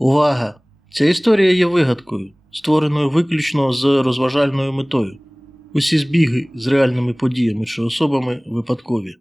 Увага! Ця історія є вигадкою, створеною виключно з розважальною метою. Усі збіги з реальними подіями чи особами випадкові.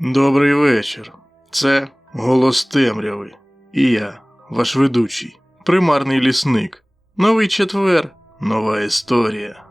Добрий вечір. Це голос темряви. І я, ваш ведучий, примарний лісник. Новий четвер, нова історія.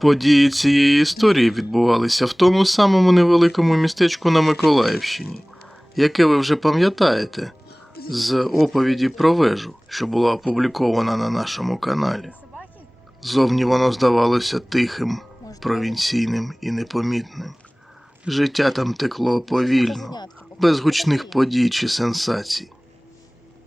Події цієї історії відбувалися в тому самому невеликому містечку на Миколаївщині, яке ви вже пам'ятаєте з оповіді про вежу, що була опублікована на нашому каналі. Зовні воно здавалося тихим, провінційним і непомітним. Життя там текло повільно, без гучних подій чи сенсацій.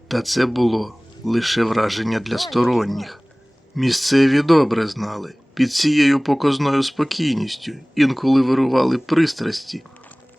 Та це було лише враження для сторонніх. Місцеві добре знали, під цією показною спокійністю інколи вирували пристрасті,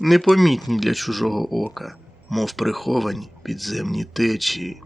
непомітні для чужого ока, мов приховані підземні течії.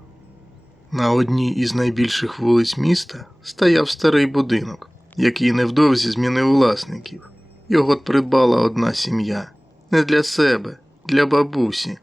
На одній із найбільших вулиць міста стояв старий будинок, який невдовзі змінив власників. Його придбала одна сім'я не для себе, для бабусі,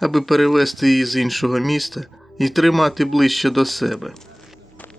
аби перевезти її з іншого міста і тримати ближче до себе.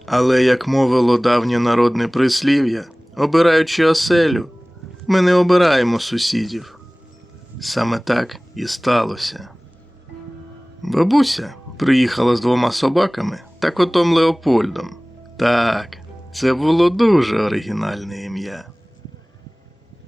Але, як мовило давнє народне прислів'я, обираючи оселю, ми не обираємо сусідів. Саме так і сталося. Бабуся приїхала з двома собаками та котом Леопольдом. Так, це було дуже оригінальне ім'я.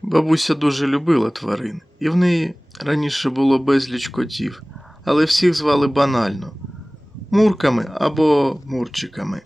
Бабуся дуже любила тварин, і в неї раніше було безліч котів, але всіх звали банально мурками або мурчиками.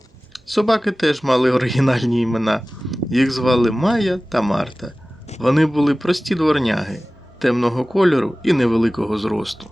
Собаки теж мали оригінальні імена. Їх звали Майя та Марта. Вони були прості дворняги, темного кольору і невеликого зросту.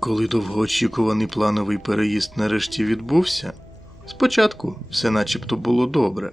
Коли довгоочікуваний плановий переїзд нарешті відбувся, спочатку все начебто було добре.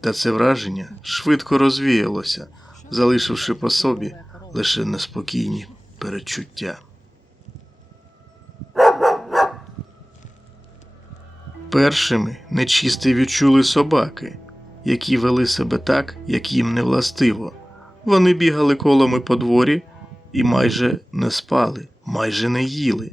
Та це враження швидко розвіялося, залишивши по собі лише неспокійні перечуття. Першими нечисти відчули собаки, які вели себе так, як їм не властиво. Вони бігали колами по дворі і майже не спали, майже не їли.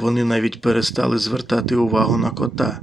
Вони навіть перестали звертати увагу на кота,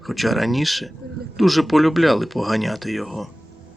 хоча раніше дуже полюбляли поганяти його.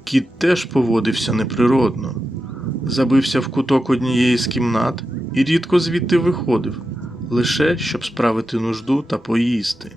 Кіт теж поводився неприродно, забився в куток однієї з кімнат і рідко звідти виходив, лише щоб справити нужду та поїсти.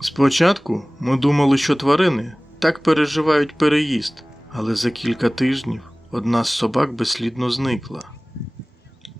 Спочатку ми думали, що тварини так переживають переїзд, але за кілька тижнів одна з собак безслідно зникла.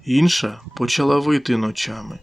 Інша почала вити ночами.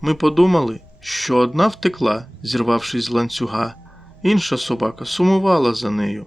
Ми подумали, що одна втекла, зірвавшись з ланцюга, інша собака сумувала за нею,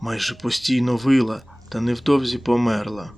майже постійно вила та невдовзі померла.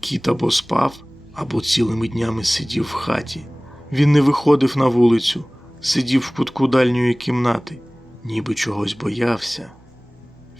Кіт або спав, або цілими днями сидів в хаті. Він не виходив на вулицю, сидів в кутку дальньої кімнати, ніби чогось боявся.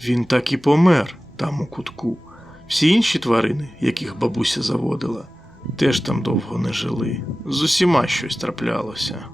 Він так і помер там у кутку. Всі інші тварини, яких бабуся заводила, теж там довго не жили. З усіма щось траплялося.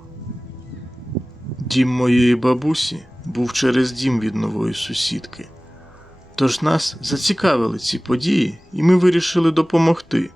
Дім моєї бабусі був через дім від нової сусідки. Тож нас зацікавили ці події, і ми вирішили допомогти.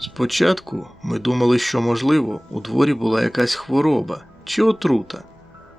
Спочатку ми думали, що, можливо, у дворі була якась хвороба чи отрута,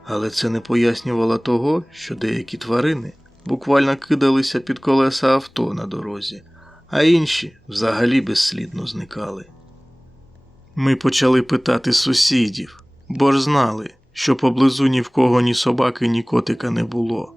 але це не пояснювало того, що деякі тварини буквально кидалися під колеса авто на дорозі, а інші взагалі безслідно зникали. Ми почали питати сусідів, бо ж знали, що поблизу ні в кого ні собаки, ні котика не було.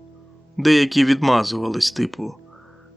Деякі відмазувались, типу,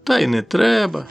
та й не треба.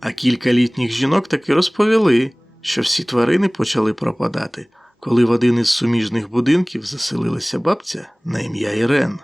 А кілька літніх жінок таки розповіли, що всі тварини почали пропадати, коли в один із суміжних будинків заселилася бабця на ім'я Ірен.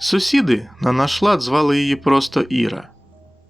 Сусіди на наш лад звали її просто Іра,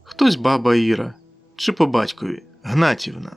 хтось баба Іра, чи по батькові Гнатівна.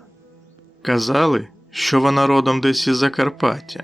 Казали, що вона родом десь із Закарпаття,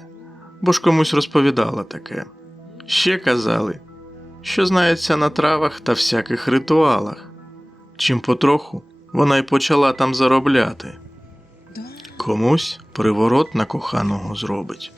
бо ж комусь розповідала таке. Ще казали, що знається на травах та всяких ритуалах, чим потроху вона й почала там заробляти. Комусь приворот на коханого зробить,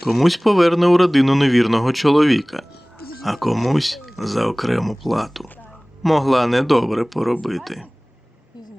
комусь поверне у родину невірного чоловіка, а комусь за окрему плату могла недобре поробити.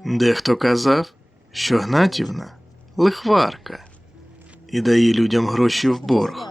Дехто казав, що Гнатівна лихварка і дає людям гроші в борг,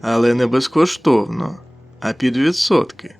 але не безкоштовно, а під відсотки.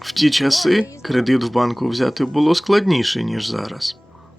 В ті часи кредит в банку взяти було складніше, ніж зараз.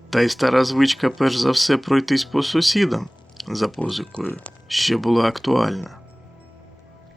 Та й стара звичка перш за все пройтись по сусідам за позикою ще була актуальна.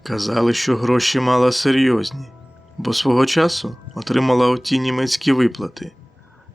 Казали, що гроші мала серйозні, бо свого часу отримала оті німецькі виплати,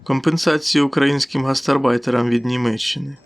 компенсації українським гастарбайтерам від Німеччини.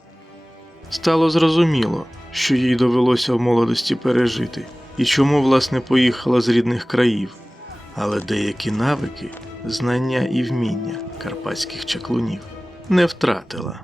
Стало зрозуміло, що їй довелося в молодості пережити і чому, власне, поїхала з рідних країв, але деякі навики, знання і вміння карпатських чаклунів не втратила.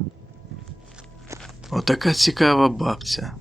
Отака цікава бабця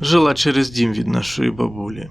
жила через дім від нашої бабулі,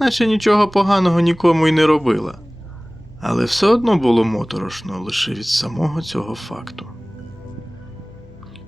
наче нічого поганого нікому й не робила, але все одно було моторошно лише від самого цього факту.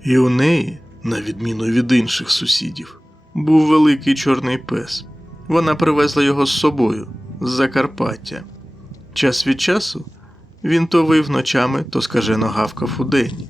І у неї, на відміну від інших сусідів, був великий чорний пес. Вона привезла його з собою з Закарпаття. Час від часу він то вив ночами, то скажено гавкав удень.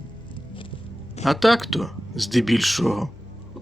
А так-то, здебільшого,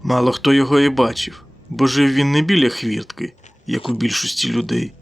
мало хто його і бачив, бо жив він не біля хвіртки, як у більшості людей,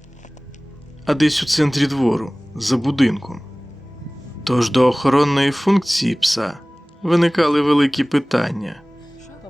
а десь у центрі двору, за будинком. Тож до охоронної функції пса виникали великі питання,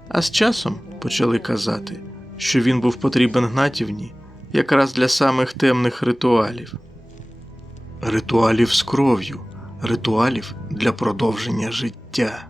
а з часом почали казати, що він був потрібен Гнатівні якраз для самих темних ритуалів. Ритуалів з кров'ю, ритуалів для продовження життя.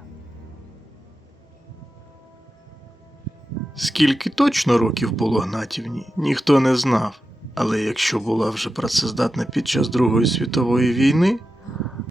Скільки точно років було Гнатівні, ніхто не знав, але якщо була вже працездатна під час Другої світової війни,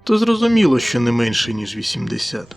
то зрозуміло, що не менше, ніж 80.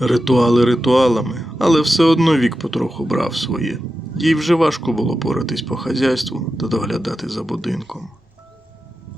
Ритуали ритуалами, але все одно вік потроху брав своє. Їй вже важко було поратись по хазяйству та доглядати за будинком.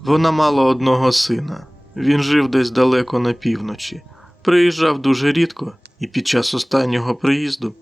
Вона мала одного сина. Він жив десь далеко на півночі, приїжджав дуже рідко і під час останнього приїзду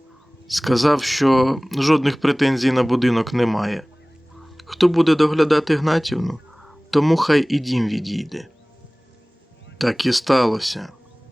сказав, що жодних претензій на будинок немає. Хто буде доглядати Гнатівну, тому хай і дім відійде. Так і сталося.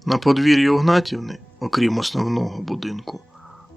На подвір'ї у Гнатівни, окрім основного будинку,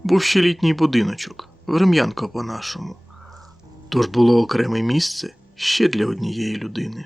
був ще літній будиночок, врем'янко по-нашому. Тож було окреме місце ще для однієї людини.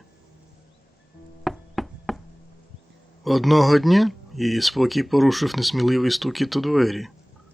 Одного дня її спокій порушив несміливий стукіт у двері.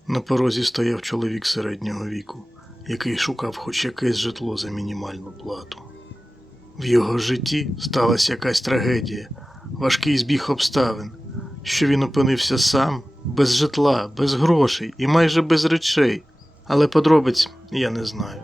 На порозі стояв чоловік середнього віку, який шукав хоч якесь житло за мінімальну плату. В його житті сталася якась трагедія, важкий збіг обставин, що він опинився сам, без житла, без грошей і майже без речей, але подробиць я не знаю.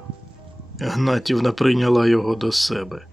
Гнатівна прийняла його до себе,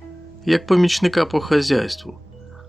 як помічника по хазяйству,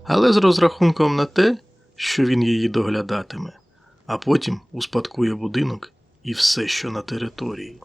але з розрахунком на те, що він її доглядатиме, а потім успадкує будинок і все, що на території.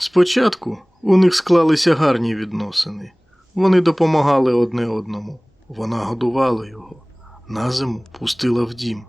Спочатку у них склалися гарні відносини. Вони допомагали одне одному. Вона годувала його, на зиму пустила в дім,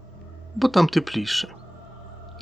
бо там тепліше.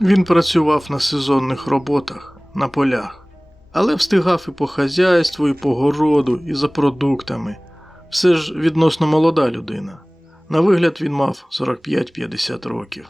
Він працював на сезонних роботах, на полях, але встигав і по хазяйству, і по городу, і за продуктами. Все ж відносно молода людина. На вигляд він мав 45-50 років.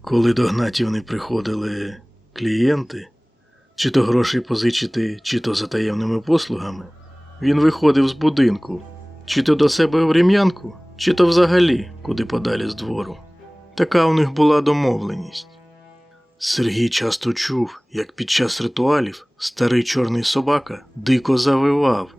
Коли до Гнатівни приходили клієнти, чи то гроші позичити, чи то за таємними послугами, він виходив з будинку, чи то до себе в рім'янку, чи то взагалі куди подалі з двору. Така у них була домовленість. Сергій часто чув, як під час ритуалів старий чорний собака дико завивав.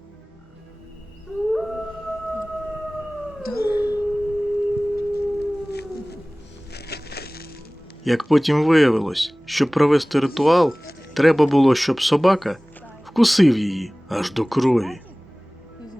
Як потім виявилось, щоб провести ритуал, треба було, щоб собака вкусив її аж до крові.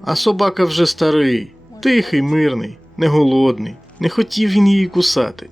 А собака вже старий, тихий, мирний, не голодний, не хотів він її кусати,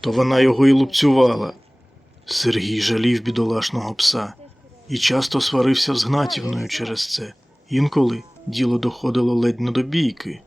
то вона його і лупцювала. Сергій жалів бідолашного пса і часто сварився з Гнатівною через це. Інколи діло доходило ледь не до бійки.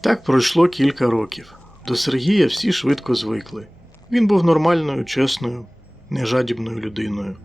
Так пройшло кілька років. До Сергія всі швидко звикли. Він був нормальною, чесною, нежадібною людиною.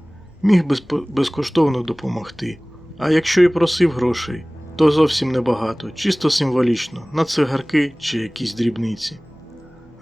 міг безпо- безкоштовно допомогти. А якщо і просив грошей, то зовсім небагато, чисто символічно, на цигарки чи якісь дрібниці.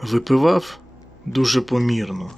Випивав дуже помірно,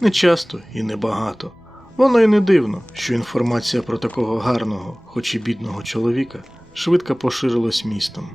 не часто і не багато. Воно й не дивно, що інформація про такого гарного, хоч і бідного чоловіка, швидко поширилась містом.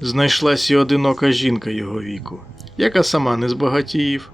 Знайшлась і одинока жінка його віку, яка сама не збагатіїв,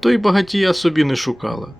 то й багатія собі не шукала.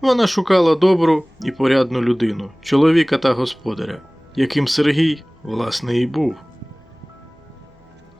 Вона шукала добру і порядну людину, чоловіка та господаря, яким Сергій, власне, і був.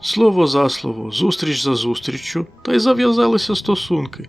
Слово за слово, зустріч за зустріччю, та й зав'язалися стосунки.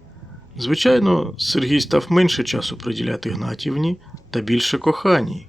Звичайно, Сергій став менше часу приділяти Гнатівні та більше коханій.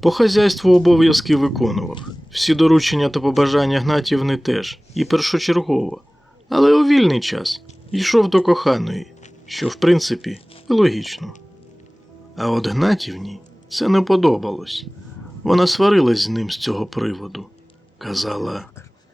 По хазяйству обов'язки виконував, всі доручення та побажання Гнатівни теж, і першочергово, але у вільний час йшов до коханої, що в принципі і логічно. А от Гнатівні це не подобалось. Вона сварилась з ним з цього приводу. Казала: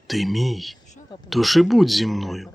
Ти мій, тож і будь зі мною.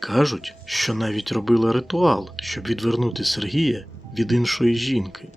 Кажуть, що навіть робила ритуал, щоб відвернути Сергія від іншої жінки.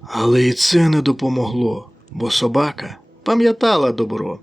Але і це не допомогло, бо собака пам'ятала добро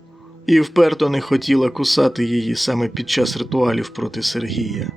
і вперто не хотіла кусати її саме під час ритуалів проти Сергія.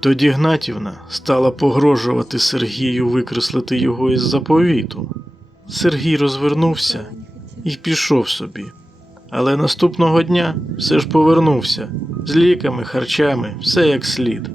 Тоді Гнатівна стала погрожувати Сергію викреслити його із заповіту. Сергій розвернувся і пішов собі. Але наступного дня все ж повернувся з ліками, харчами, все як слід.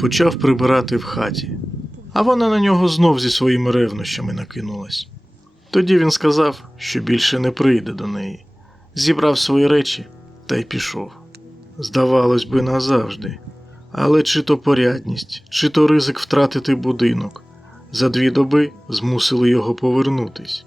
Почав прибирати в хаті, а вона на нього знов зі своїми ревнощами накинулась. Тоді він сказав, що більше не прийде до неї, зібрав свої речі та й пішов. Здавалось би, назавжди. Але чи то порядність, чи то ризик втратити будинок. За дві доби змусили його повернутись.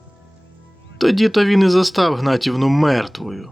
Тоді то він і застав Гнатівну мертвою.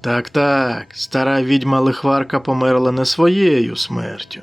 Так так, стара відьма лихварка померла не своєю смертю.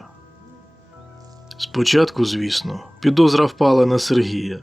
Спочатку, звісно, підозра впала на Сергія,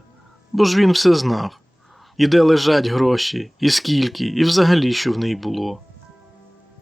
бо ж він все знав, і де лежать гроші, і скільки, і взагалі що в неї було.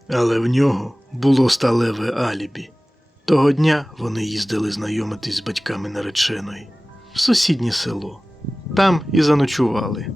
Але в нього було сталеве алібі. Того дня вони їздили знайомитись з батьками нареченої в сусіднє село. Там і заночували.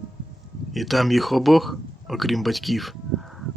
І там їх обох, окрім батьків,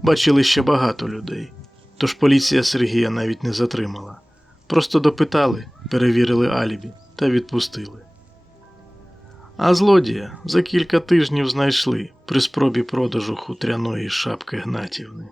бачили ще багато людей. Тож поліція Сергія навіть не затримала. Просто допитали, перевірили алібі та відпустили. А злодія за кілька тижнів знайшли при спробі продажу хутряної шапки Гнатівни.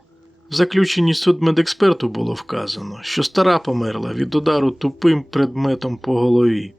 В заключенні судмедексперту було вказано, що стара померла від удару тупим предметом по голові.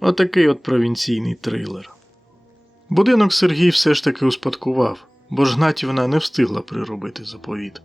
Отакий от провінційний трилер. Будинок Сергій все ж таки успадкував, бо ж Гнатівна не встигла приробити заповіт.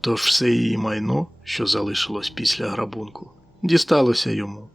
Тож все її майно, що залишилось після грабунку, дісталося йому.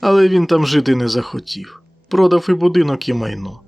Але він там жити не захотів, продав і будинок, і майно.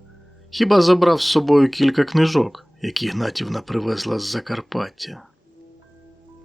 Хіба забрав з собою кілька книжок, які Гнатівна привезла з Закарпаття.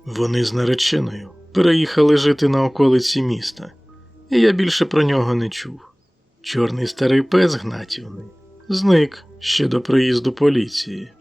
Вони з нареченою переїхали жити на околиці міста, і я більше про нього не чув. Чорний старий пес Гнатівни зник ще до приїзду поліції.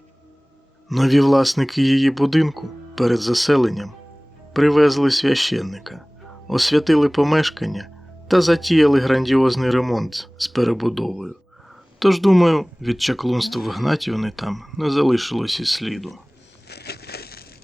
Нові власники її будинку перед заселенням привезли священника, освятили помешкання та затіяли грандіозний ремонт з перебудовою. Тож, думаю, від чаклунств Гнатівни там не залишилось і сліду.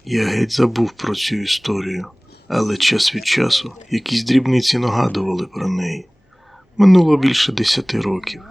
Я геть забув про цю історію, але час від часу якісь дрібниці нагадували про неї. Минуло більше десяти років,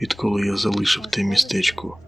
відколи я залишив те містечко.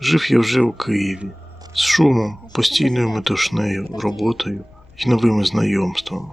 Жив я вже у Києві з шумом, постійною метушнею, роботою і новими знайомствами.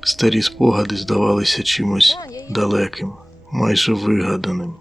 Старі спогади здавалися чимось далеким, майже вигаданим.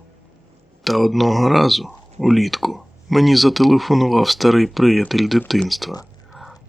Та одного разу, улітку, мені зателефонував старий приятель дитинства.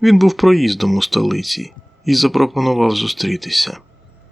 Він був проїздом у столиці і запропонував зустрітися.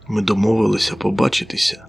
Ми домовилися побачитися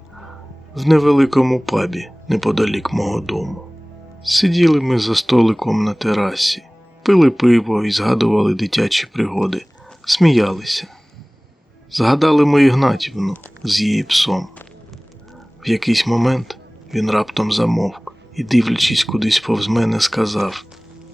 в невеликому пабі неподалік мого дому. Сиділи ми за столиком на терасі, пили пиво і згадували дитячі пригоди, сміялися. Згадали ми Ігнатівну з її псом. В якийсь момент він раптом замовк і, дивлячись кудись повз мене, сказав: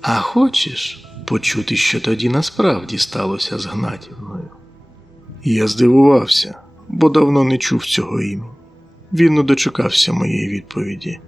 А хочеш почути, що тоді насправді сталося з Гнатівною? І я здивувався, бо давно не чув цього імені. Він не дочекався моєї відповіді,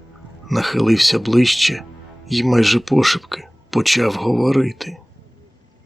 нахилився ближче і майже пошепки почав говорити.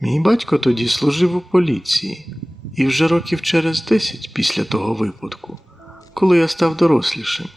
Мій батько тоді служив у поліції, і вже років через десять після того випадку, коли я став дорослішим,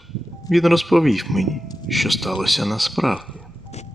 він розповів мені, що сталося насправді.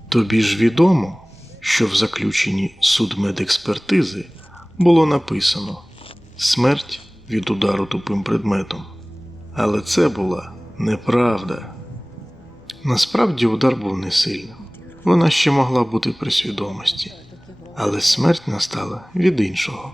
Тобі ж відомо, що в заключенні судмедекспертизи було написано смерть від удару тупим предметом. Але це була неправда. Насправді удар був не сильним. Вона ще могла бути при свідомості, але смерть настала від іншого.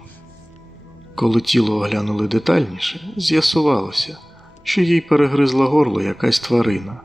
Коли тіло оглянули детальніше, з'ясувалося, що їй перегризла горло якась тварина.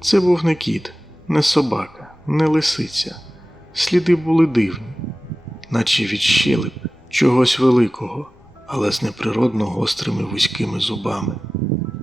Це був не кіт, не собака, не лисиця. Сліди були дивні, наче від щелеп чогось великого, але з неприродно гострими вузькими зубами.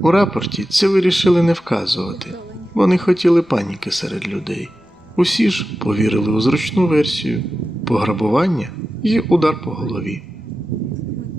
У рапорті це вирішили не вказувати. Вони хотіли паніки серед людей. Усі ж повірили у зручну версію пограбування і удар по голові.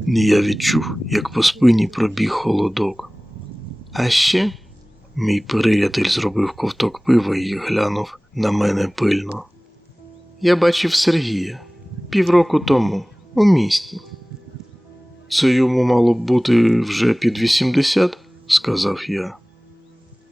Я відчув, як по спині пробіг холодок. А ще мій приятель зробив ковток пива і глянув на мене пильно. Я бачив Сергія півроку тому у місті. Це йому мало б бути вже під 80, сказав я.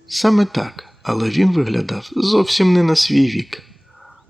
Саме так, але він виглядав зовсім не на свій вік.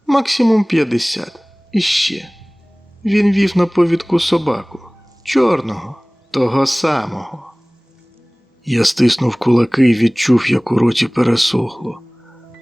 Максимум 50. І ще. Він вів на повідку собаку. Чорного, того самого. Я стиснув кулаки і відчув, як у роті пересохло.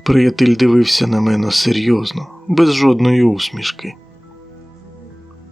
Приятель дивився на мене серйозно, без жодної усмішки.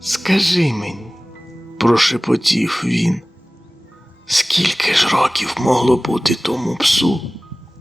Скажи мені, прошепотів він, скільки ж років могло бути тому псу,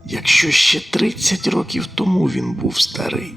якщо ще 30 років тому він був старий?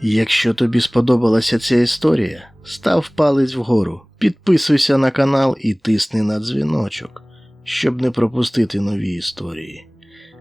Якщо тобі сподобалася ця історія, став палець вгору, підписуйся на канал і тисни на дзвіночок, щоб не пропустити нові історії.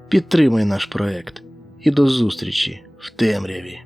Підтримай наш проект і до зустрічі в темряві.